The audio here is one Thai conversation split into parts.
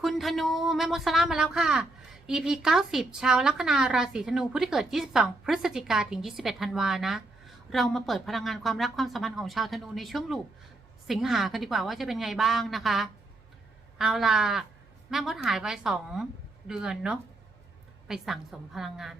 คุณธนูแม่มดสลามาแล้วค่ะ EP 90 ชาวลัคนาราศีธนูผู้ที่เกิด 22 พฤศจิกาถึง 21 ธันวานะ เรามาเปิดพลังงานความรักความสัมพันธ์ของชาวธนูในช่วงลูกสิงหากันดีกว่าว่าจะเป็นไงบ้างนะคะ เอาล่ะแม่มดหายไปสองเดือนเนาะไปสั่งสมพลังงาน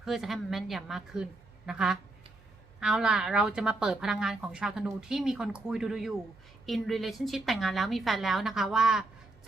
เพื่อจะให้มันแม่นยำมากขึ้นนะคะ เอาล่ะ เราจะมาเปิดพลังงานของชาวธนูที่มีคนคุยดูดูอยู่ in relationship แต่งงานแล้วมีแฟนแล้วนะคะว่า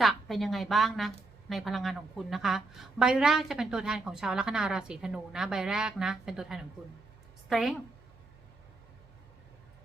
จะเป็นยังไงบ้างนะ ในพลังงานของคุณนะคะ ใบแรกจะเป็นตัวแทนของชาวลัคนาราศีธนูนะ ใบแรกนะ เป็นตัวแทนของคุณ strength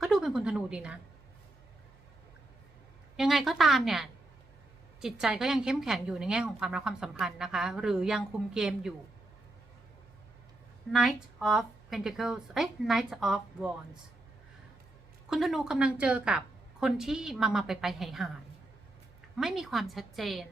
ก็ดูเป็นคุณธนูดีนะ ยังไงก็ตามเนี่ย จิตใจก็ยังเข้มแข็งอยู่ในแง่ของความรักความสัมพันธ์นะคะ หรือยังคุมเกมอยู่ Knight of Pentacles เอ้ย Knight of Wands คุณธนูกำลังเจอกับคนที่มามาไปไปหายหาย ไม่มีความชัดเจน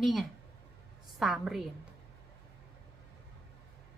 นี่ไงสามเหรียญ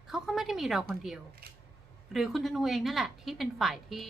เขาก็ไม่ได้มีเราคนเดียว หรือคุณธนูเองนั่นแหละ ที่เป็นฝ่ายที่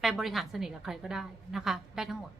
ไปบริหารสนิทกับใครก็ได้นะคะ ได้ทั้งหมด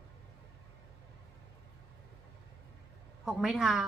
หกไม้เท้า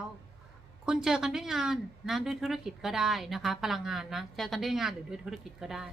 คุณเจอกันด้วยงานนะด้วยธุรกิจก็ได้นะคะ พลังงานนะ เจอกันด้วยงานหรือด้วยธุรกิจก็ได้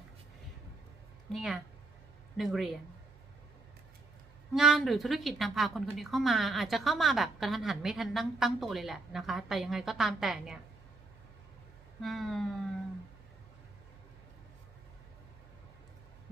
นี่ไงหนึ่งเหรียญ งานหรือธุรกิจนำพาคนคนนี้เข้ามา อาจจะเข้ามาแบบกระทันหันไม่ทันตั้งตั้งตัวเลยแหละนะคะ แต่ยังไงก็ตามแต่เนี่ย อืม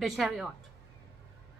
The Chariot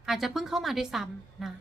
อาจจะเพิ่งเข้ามาด้วยซ้ำนะ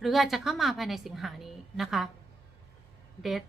หรืออาจจะเข้ามาภายในสิงหานี้นะคะ Death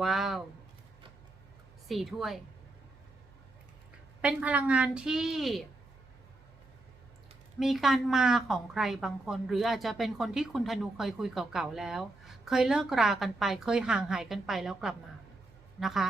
ว้าวสี่ถ้วย เป็นพลังงานที่ มีการมาของใครบางคน หรืออาจจะเป็นคนที่คุณธนูเคยคุยเก่าๆแล้ว เคยเลิกรากันไป เคยห่างหายกันไปแล้วกลับมานะคะ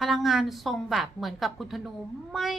พลังงานทรงแบบเหมือนกับคุณธนูไม่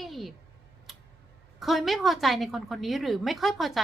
เคยไม่พอใจในคนคนนี้หรือไม่ค่อยพอใจ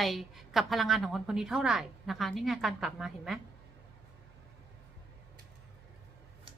กับพลังงานของคนคนนี้เท่าไหร่นะคะนี่ไงการกลับมาเห็นไหม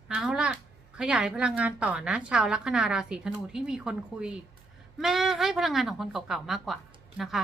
เอาล่ะ ขยายพลังงานต่อนะ ชาวลัคนาราศีธนูที่มีคนคุย แม่ให้พลังงานของคนเก่าๆมากกว่า นะคะ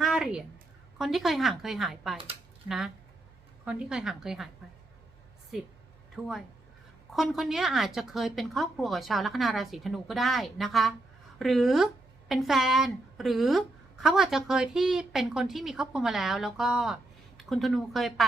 ห้าเหรียญคนที่เคยห่างเคยหายไปนะ คนที่เคยห่างเคยหายไปสิบถ้วย คนคนนี้อาจจะเคยเป็นครอบครัวกับชาวลัคนาราศีธนูก็ได้นะคะ หรือเป็นแฟนหรือเขาอาจจะเคยที่เป็นคนที่มีครอบครัวมาแล้ว แล้วก็คุณธนูเคยไป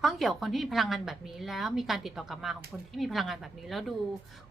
ข้องเกี่ยวคนที่มีพลังงานแบบนี้ แล้วมีการติดต่อกลับมาของคนที่มีพลังงานแบบนี้ แล้วดู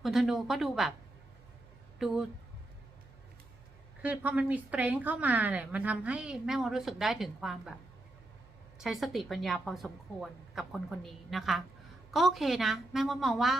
คุณธนูก็ดูแบบ ดู คือพอมันมีสเตรนท์เข้ามาเนี่ย มันทำให้แม่มดรู้สึกได้ถึงความแบบ ใช้สติปัญญาพอสมควรกับคนคนนี้นะคะ ก็โอเคนะ แม่มดมองว่า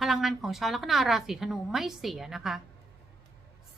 พลังงานของชาวลัคนาราศีธนูไม่เสียนะคะ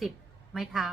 สิบไม้เท้า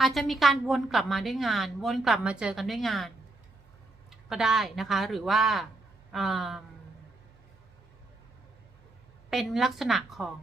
อาจจะมีการวนกลับมาด้วยงาน วนกลับมาเจอกันด้วยงาน ก็ได้นะคะ หรือว่าเป็นลักษณะของ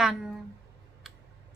การ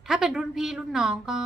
ถ้าเป็นรุ่นพี่รุ่นน้องก็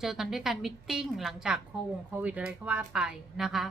เจอกันด้วยกันมิทติ้งหลังจากโควงโควิดอะไรก็ว่าไปนะคะ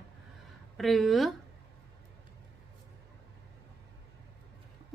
หรือ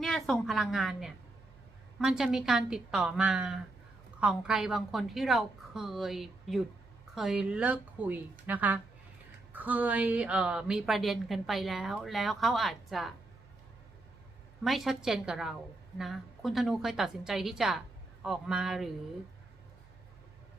เนี่ยทรงพลังงานเนี่ย มันจะมีการติดต่อมาของใครบางคนที่เราเคยหยุดเคยเลิกคุยนะคะ เคยเมีประเด็นกันไปแล้ว แล้วเขาอาจจะไม่ชัดเจนกับเรานะ คุณธนูเคยตัดสินใจที่จะ ออกมาหรือ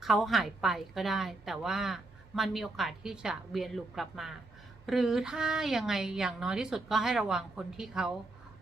เขาหายไปก็ได้ แต่ว่ามันมีโอกาสที่จะเวียนลูปกลับมา หรือถ้ายังไงอย่างน้อยที่สุดก็ให้ระวังคนที่เขา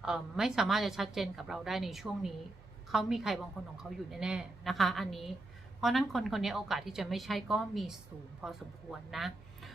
เไม่สามารถจะชัดเจนกับเราได้ในช่วงนี้ เขามีใครบางคนของเขาอยู่แน่ๆนะคะ อันนี้ เพราะนั้นคนคนนี้โอกาสที่จะไม่ใช่ก็มีสูงพอสมควรนะ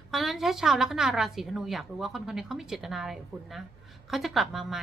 เพราะฉะนั้นถ้าชาวลัคนาราศีธนูอยากรู้ว่าคนคนนี้เขามีเจตนาอะไรกับคุณนะ เขาจะกลับมาไหม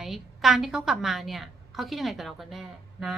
การที่เขากลับมาเนี่ย เขาคิดยังไงกับเรากันแน่นะ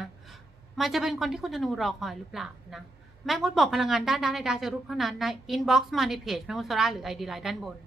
มันจะเป็นคนที่คุณธนูรอคอยหรือเปล่านะ แม่มดบอกพลังงานด้านด้านในดาจะรูปเท่านั้นใน inbox มาในเพจแม่มดโซล่าหรือ ID ไลน์ด้านบน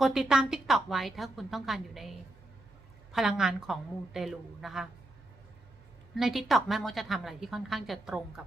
กดติดตาม TikTok ไว้ถ้าคุณต้องการอยู่ในพลังงานของมูเตลูนะคะ ใน TikTok แม่มดจะทำอะไรที่ค่อนข้างจะตรงกับ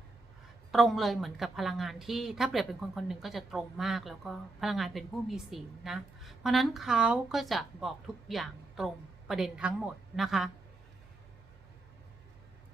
ตรงเลยเหมือนกับพลังงานที่ถ้าเปรียบเป็นคนคนหนึ่งก็จะตรงมาก แล้วก็พลังงานเป็นผู้มีศีลนะ เพราะนั้นเขาก็จะบอกทุกอย่างตรงประเด็นทั้งหมดนะคะ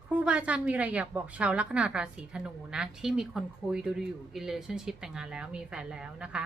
ครูบาอาจารย์มีอะไรอยากบอกชาวลัคนาราศีธนูนะ ที่มีคนคุยดูอยู่ relationship แต่งงานแล้วมีแฟนแล้วนะคะ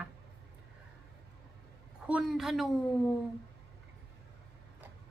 คุณธนู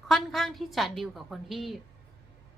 ค่อนข้างที่จะดีลกับคนที่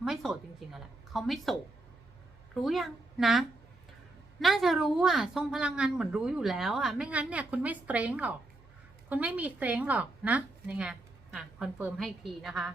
ไม่โสดจริงๆอะแหละเขาไม่โสด รู้ยังนะ น่าจะรู้อะ ทรงพลังงานเหมือนรู้อยู่แล้วอะ ไม่งั้นเนี่ยคุณไม่สเตรงหรอก คุณไม่มีสเตรงหรอกนะนี่ไงอะคอนเฟิร์มให้ทีนะคะ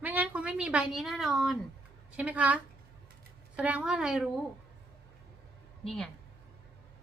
ไม่งั้นคุณไม่มีใบนี้แน่นอน ใช่ไหมคะ แสดงว่าอะไรรู้ นี่ไง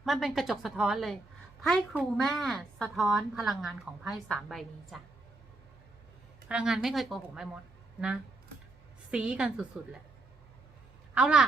มันเป็นกระจกสะท้อนเลย ไพ่ครูแม่สะท้อนพลังงานของไพ่สามใบนี้จ้ะ พลังงานไม่เคยโกหกแม่มดนะ ซีกันสุดๆแหละ เอาล่ะ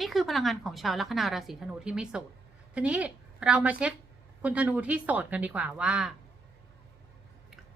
นี่คือพลังงานของชาวลัคนาราศีธนูที่ไม่โสด ทีนี้เรามาเช็คคุณธนูที่โสดกันดีกว่าว่า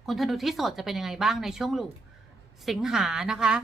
คุณธนูที่โสดจะเป็นยังไงบ้างในช่วงลูกสิงหานะคะ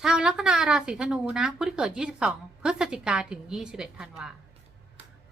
ชาวลัคนาราศีธนูนะ ผู้ที่เกิด 22 พฤศจิกาถึง 21 ธันวา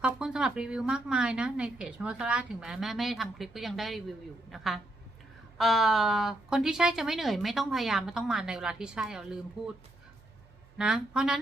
ขอบคุณสำหรับรีวิวมากมายนะ ในเพจโมซาร่าถึงแม้แม่ไม่ได้ทำคลิปก็ยังได้รีวิวอยู่นะคะเอ่อคนที่ใช่จะไม่เหนื่อย ไม่ต้องพยายามไม่ต้องมาในเวลาที่ใช่เอาลืมพูดนะ เพราะนั้น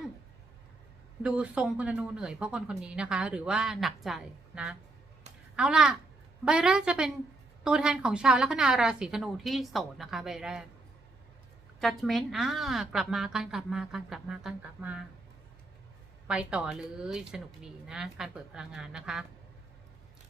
ดูทรงคุณธนูเหนื่อยเพราะคนคนนี้นะคะ หรือว่าหนักใจนะ เอาล่ะ ใบแรกจะเป็นตัวแทนของชาวลัคนาราศีธนูที่โสดนะคะ ใบแรก judgment อ่ากลับมาการกลับมาการกลับมาการกลับมา ไปต่อเลยสนุกดีนะการเปิดพลังงานนะคะ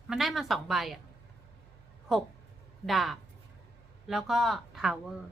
มันได้มาสองใบอะหกดาบ แล้วก็ทาวเวอร์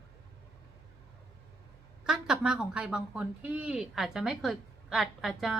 การกลับมาของใครบางคนที่อาจจะไม่เคยอาจอาจจะ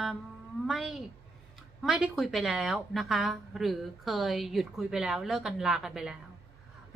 ไม่ไม่ได้คุยไปแล้วนะคะ หรือเคยหยุดคุยไปแล้วเลิกกันลากันไปแล้ว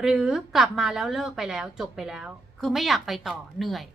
หรือกลับมาแล้วเลิกไปแล้วจบไปแล้ว คือไม่อยากไปต่อเหนื่อย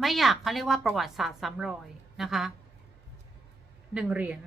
ไม่อยากเขาเรียกว่าประวัติศาสตร์ซ้ำรอยนะคะหนึ่งเหรียญ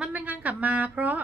มันเป็นการกลับมาเพราะ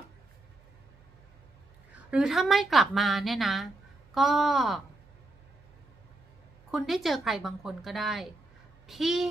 หรือถ้าไม่กลับมาเนี่ยนะ ก็ คุณได้เจอใครบางคนก็ได้ ที่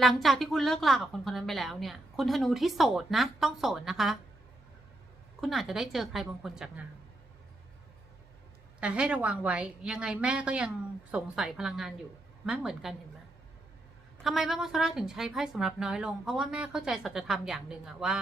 หลังจากที่คุณเลิกลากับคนคนนั้นไปแล้วเนี่ย คุณธนูที่โสดนะ ต้องโสดนะคะ คุณอาจจะได้เจอใครบางคนจากงาน แต่ให้ระวังไว้ยังไงแม่ก็ยังสงสัยพลังงานอยู่แม่เหมือนกันเห็นไหมทำไมแม่มัสราถึงใช้ไพ่สำหรับน้อยลง เพราะว่าแม่เข้าใจสัจธรรมอย่างหนึ่งอะว่า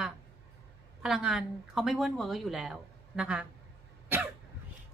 พลังงานเขาไม่เวิ้นเวอร์อยู่แล้วนะคะ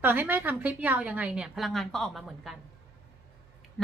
ต่อให้แม่ทำคลิปยาวยังไงเนี่ย พลังงานก็ออกมาเหมือนกัน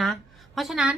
นะ เพราะฉะนั้น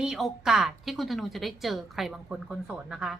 มีโอกาสที่คุณธนูจะได้เจอใครบางคนคนโสดนะคะ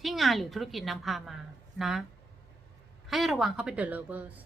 ที่งานหรือธุรกิจนำพามานะ ให้ระวังเขาเป็น the lovers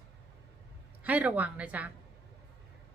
ให้ระวังนะจ๊ะ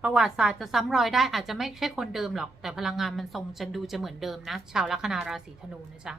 ประวัติศาสตร์จะซ้ำรอยได้อาจจะไม่ใช่คนเดิมหรอก แต่พลังงานมันทรงจะดูจะเหมือนเดิมนะ ชาวลัคนาราศีธนูนะจ๊ะ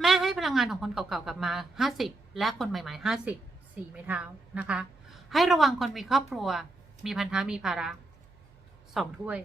แม่ให้พลังงานของคนเก่าๆกลับมา 50 และคนใหม่ๆ 50สี่ไม้เท้านะคะ ให้ระวังคนมีครอบครัว มีพันธะมีภาระสองถ้วย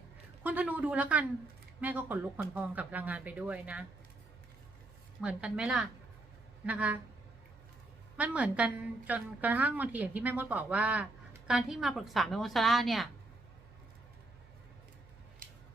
คุณธนูดูแล้วกัน ม่ก็ขนลุกขนพองกับพลังงานไปด้วยนะ เหมือนกันไหมล่ะนะคะ มันเหมือนกันจนกระทั่งบางทีอย่างที่แม่มดบอกว่า การที่มาปรึกษาแม่มดซาร่าเนี่ย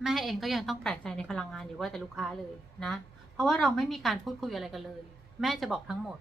แม่เองก็ยังต้องแปลกใจในพลังงานอยู่ว่าแต่ลูกค้าเลยนะ เพราะว่าเราไม่มีการพูดคุยอะไรกันเลย แม่จะบอกทั้งหมด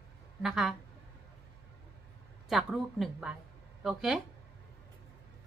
นะคะ จากรูปหนึ่งใบโอเค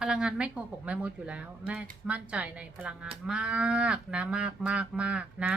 พลังงานไม่โกหกแม่มดอยู่แล้ว แม่มั่นใจในพลังงานมากนะมากมากมากนะ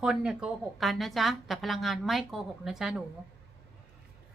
คนเนี่ยโกหกกันนะจ๊ะแต่พลังงานไม่โกหกนะจ๊ะหนู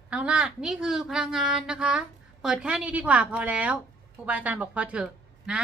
เอาล่ะ นี่คือพลังงานนะคะ เปิดแค่นี้ดีกว่าพอแล้วครูบาอาจารย์บอกพอเถอะนะ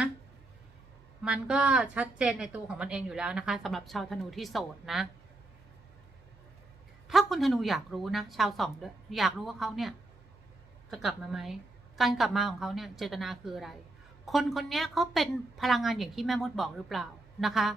มันก็ชัดเจนในตัวของมันเองอยู่แล้วนะคะสำหรับชาวธนูที่โสดนะ ถ้าคุณธนูอยากรู้นะชาวสองด้วยอยากรู้ว่าเขาเนี่ย จะกลับมาไหม การกลับมาของเขาเนี่ยเจตนาคืออะไร คนคนนี้เขาเป็นพลังงานอย่างที่แม่มดบอกหรือเปล่านะคะ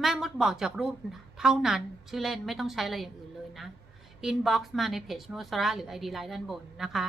แม่มดบอกจากรูปเท่านั้นชื่อเล่นไม่ต้องใช้อะไรอย่างอื่นเลยนะ inbox มาในเพจโมซาร่าหรือ ID ไลน์ด้านบนนะคะ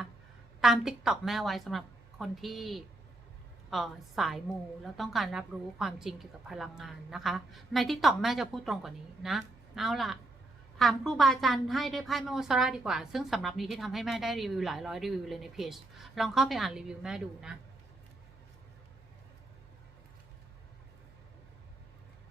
ตาม TikTok แม่ไว้สำหรับคนที่สายมูแล้วต้องการรับรู้ความจริงเกี่ยวกับพลังงานนะคะ ใน TikTok แม่จะพูดตรงกว่านี้นะ เอาล่ะ ถามครูบาอาจารย์ให้ด้วยไพ่แม่โมซาร่าดีกว่า ซึ่งสำหรับนี้ที่ทำให้แม่ได้รีวิวหลายร้อยรีวิวเลยในเพจ ลองเข้าไปอ่านรีวิวแม่ดูนะ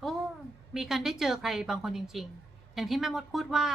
โอ้ มีการได้เจอใครบางคนจริง ๆ อย่างที่แม่มดพูดว่า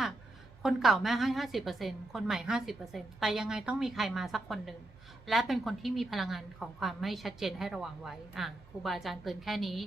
คนเก่าแม่ให้ห้าสิบเปอร์เซ็นคนใหม่ห้าสิบเปอร์เซ็นแต่ยังไงต้องมีใครมาสักคนหนึ่ง และเป็นคนที่มีพลังงานของความไม่ชัดเจนให้ระวังไว้ อะครูบาอาจารย์เตือนแค่นี้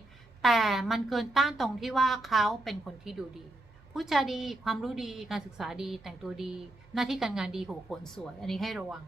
แต่มันเกินต้านตรงที่ว่าเขาเป็นคนที่ดูดี พูดจาดี ความรู้ดี การศึกษาดี แต่งตัวดี หน้าที่การงานดีหัวโขนสวย อันนี้ให้ระวัง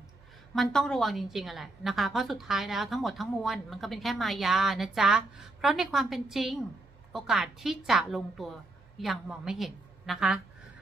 มันต้องระวังจริงๆอะแหละนะคะ เพราะสุดท้ายแล้วทั้งหมดทั้งมวลมันก็เป็นแค่มายานะจ๊ะ เพราะในความเป็นจริงโอกาสที่จะลงตัวยังมองไม่เห็นนะคะ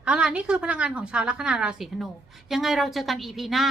เอาล่ะนี่คือพลังงานของชาวลัคนาราศีธนู ยังไงเราเจอกัน EP หน้า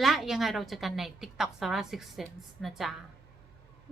และยังไงเราเจอกันใน TikTok Sara Six Sense นะจ๊ะ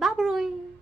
บ๊ายบาย